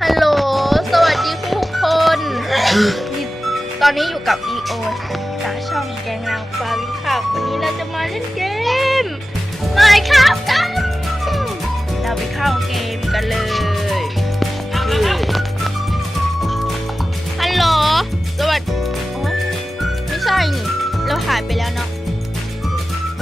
ฮัลโหล สวัสดีทุกคนนี่ตอนนี้อยู่กับ EO จากช่องแกงนางฟ้าวิคา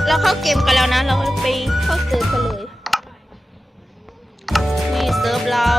เราเข้าเกมกันแล้วนะ เราไปเข้าเซิร์ฟกันเลย นี่เซิร์ฟเรา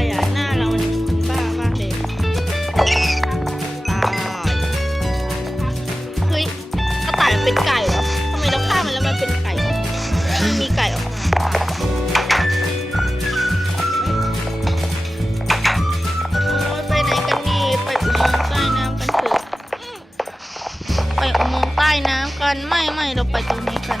กันไม่ไม่เราไปตรงนี้กัน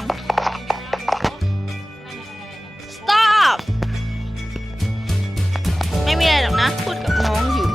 stop ไม่มีอะไรหรอกนะ พูดกับน้องอยู่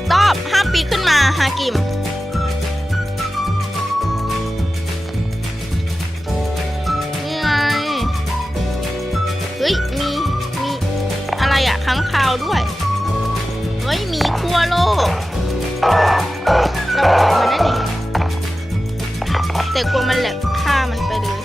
stop ห้ามปีขึ้นมาฮากิมนี่ไงเฮ้ยมีมีอะไรอะค้างคาวด้วยเฮ้ยมีขั้วโลกเราปล่อยมันได้นี่ แต่กลัวมันแหลกฆ่ามันไปเลย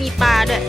มีปลาด้วย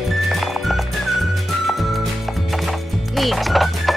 นี่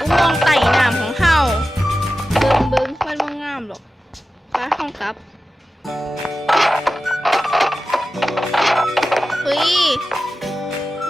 อุโมงค์ไต่น้ำของเฮาเบิงเบิงมันว่างามหรอกไปห้องครับเฮ้ย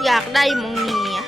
อยากได้มองนีอะ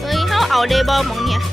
เฮ้ยเขาเอาเดบอมองเนี่ยเฮ้ย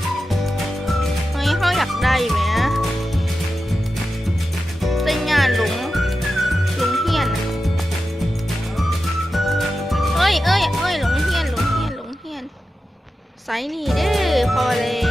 อยากได้ไหมเต้นงานหลงหลงเฮียนเอ้ยเอ้ยเอ้ยหลงเฮียนหลงเฮียนหลงเฮียนไซนี่เด้อพอแล้ว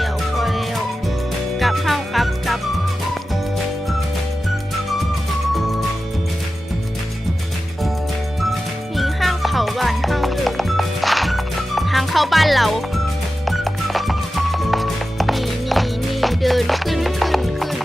ดินขึ้นขึ้นขึ้น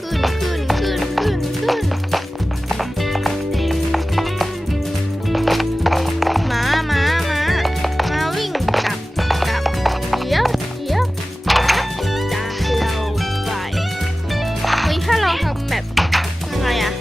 ขึ้นขึ้นขึ้นขึ้นขึ้นมามามามาวิ่งกลับกลับเดี๋ยวเดี๋ยวจะเราไปเฮ้ยถ้าเราทำแบบยังไงอะ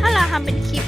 ถ้าเราทำเป็นคลิป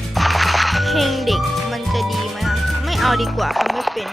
เพลงเด็กมันจะดีไหมคะไม่เอาดีกว่าค่ะไม่เป็น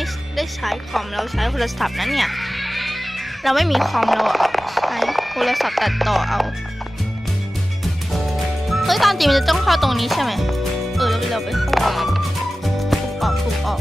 ไม่ได้ใช้คอมเราใช้โทรศัพท์นั้นเนี่ย เราไม่มีคอมเราใช้โทรศัพท์ตัดต่อเอาเฮ้ยตามจริงมันจะต้องเข้าตรงนี้ใช่ไหมเออแล้วเราไปเข้าตรงนี้ถูกออกถูกออก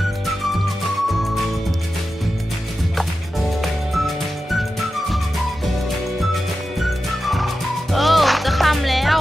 โอ้จะค่ำแล้ว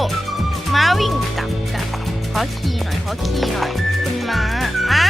ม้าวิ่งกลับกลับขอขี่หน่อยขอขี่หน่อย คุณม้าอ้า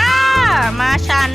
มาฉัน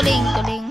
ตัวเลงตัวเลง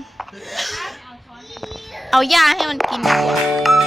เอาหญ้าให้มันกินดีกว่า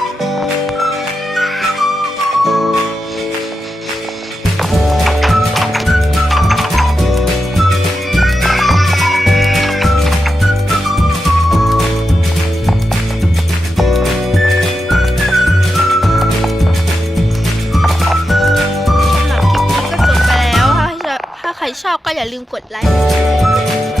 อย่าลืมกดไลค์